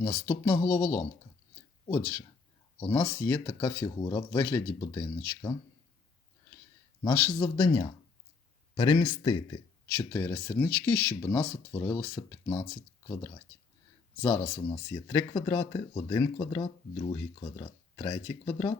Наступна головоломка. Отже, у нас є така фігура в вигляді будиночка. Наше завдання перемістити 4 сірнички, щоб у нас утворилося 15 квадратів. Зараз у нас є 3 квадрати, 1 квадрат, другий квадрат, третій квадрат.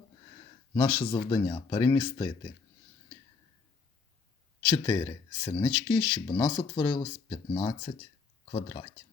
Наше завдання перемістити 4 сірнички, щоб у нас утворилось 15 квадратів.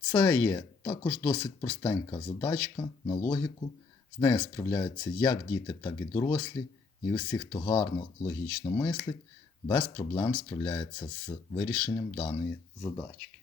Це є також досить простенька задачка на логіку. З нею справляються як діти, так і дорослі. І усі, хто гарно логічно мислить, без проблем справляються з вирішенням даної задачки.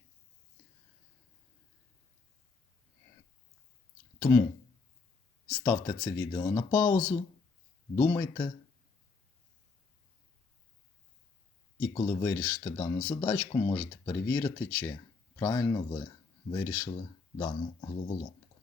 Тому ставте це відео на паузу, думайте. І коли вирішите дану задачку, можете перевірити, чи правильно ви вирішили дану головоломку.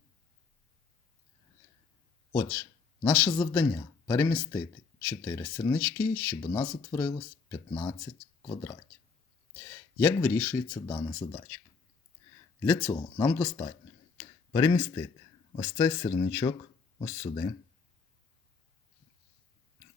Отже, наше завдання перемістити 4 сірнички, щоб у нас утворилось 15 квадратів. Як вирішується дана задачка? Для цього нам достатньо перемістити ось цей сірничок ось сюди.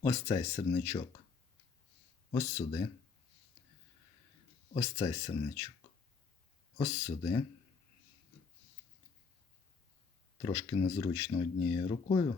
Ось цей сірничок ось сюди. Ось цей сірничок ось сюди. Трошки незручно однією рукою.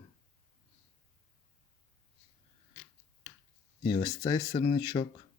І ось цей сирничок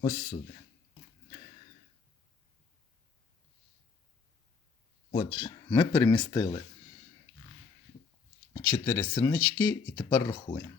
ось сюди. Отже, ми перемістили 4 сирнички і тепер рахуємо.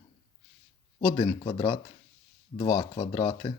1 квадрат, 2 квадрати,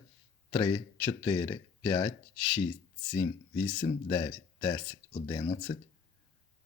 3, 4, 5, 6, 7, 8, 9, 10, 11,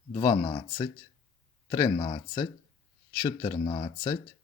12, 13, 14,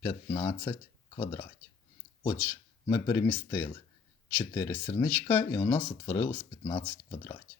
15 квадратів. Отже, ми перемістили 4 сірничка і у нас утворилось 15 квадратів.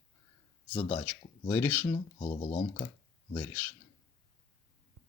Задачку вирішено, головоломка вирішена.